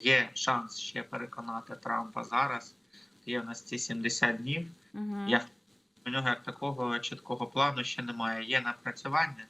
є шанс ще переконати Трампа зараз. Є в нас ці 70 днів. Угу. Я у нього як такого чіткого плану ще немає. Є напрацювання,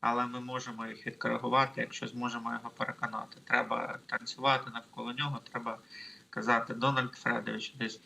але ми можемо їх відкоригувати, якщо зможемо його переконати. Треба танцювати навколо нього. Треба казати Дональд Фредович, десь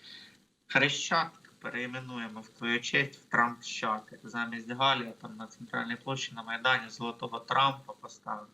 Хрещатик переіменуємо в твою честь в Трамп Щатик. Замість Галія там на центральній площі на Майдані золотого Трампа поставив.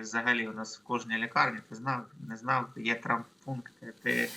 Взагалі у нас в кожній лікарні ти знав, не знав, є Трамп пункти. Ти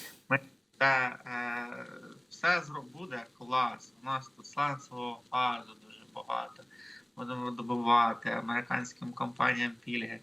та, е, все буде клас. У нас тут сланцевого газу дуже багато. Будемо добувати американським компаніям пільги,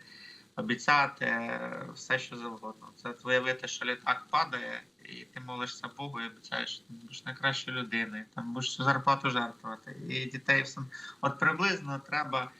обіцяти е, все, що завгодно. Це виявити, що літак падає, і ти молишся Богу і обіцяєш, що ти будеш найкращою людиною, там будеш всю зарплату жертвувати. І дітей всім. От приблизно треба.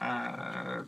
Е,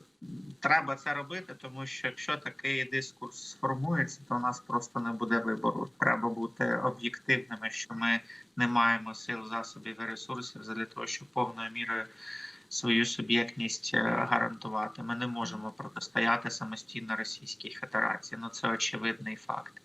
Треба це робити, тому що якщо такий дискурс сформується, то у нас просто не буде вибору. Треба бути об'єктивними, що ми не маємо сил, засобів і ресурсів для того, щоб повною мірою свою суб'єктність е, гарантувати. Ми не можемо протистояти самостійно Російській Федерації. Ну це очевидний факт.